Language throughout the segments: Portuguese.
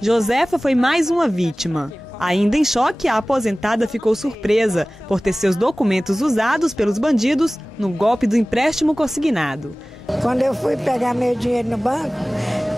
Josefa foi mais uma vítima. Ainda em choque, a aposentada ficou surpresa por ter seus documentos usados pelos bandidos no golpe do empréstimo consignado. Quando eu fui pegar meu dinheiro no banco,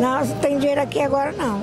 não, tem dinheiro aqui agora não.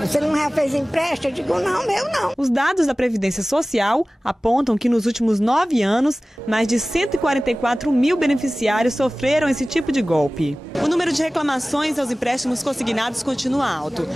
Você não já fez empréstimo? Eu digo, não, meu não. Os dados da Previdência Social apontam que nos últimos nove anos, mais de 144 mil beneficiários sofreram esse tipo de golpe. O número de reclamações aos empréstimos consignados continua alto.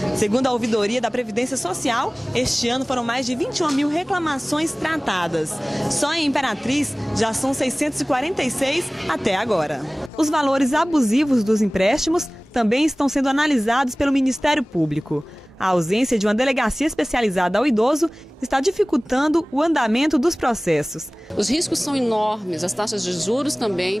Segundo a ouvidoria da Previdência Social, este ano foram mais de 21 mil reclamações tratadas. Só em Imperatriz já são 646 até agora. Os valores abusivos dos empréstimos também estão sendo analisados pelo Ministério Público. A ausência de uma delegacia especializada ao idoso está dificultando o andamento dos processos. Os riscos são enormes, as taxas de juros também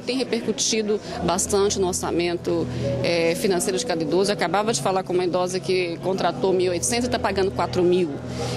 têm repercutido bastante no orçamento é, financeiro de cada idoso. Eu acabava de falar com uma idosa que contratou 1.800 e está pagando 4.000.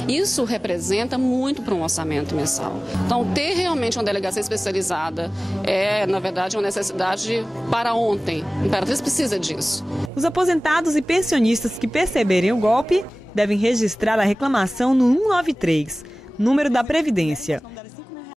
Isso representa muito para um orçamento mensal. Então, ter realmente uma delegacia especializada é, na verdade, uma necessidade para ontem. O Imperatriz precisa disso. Os aposentados e pensionistas que perceberem o golpe devem registrar a reclamação no 193, número da Previdência.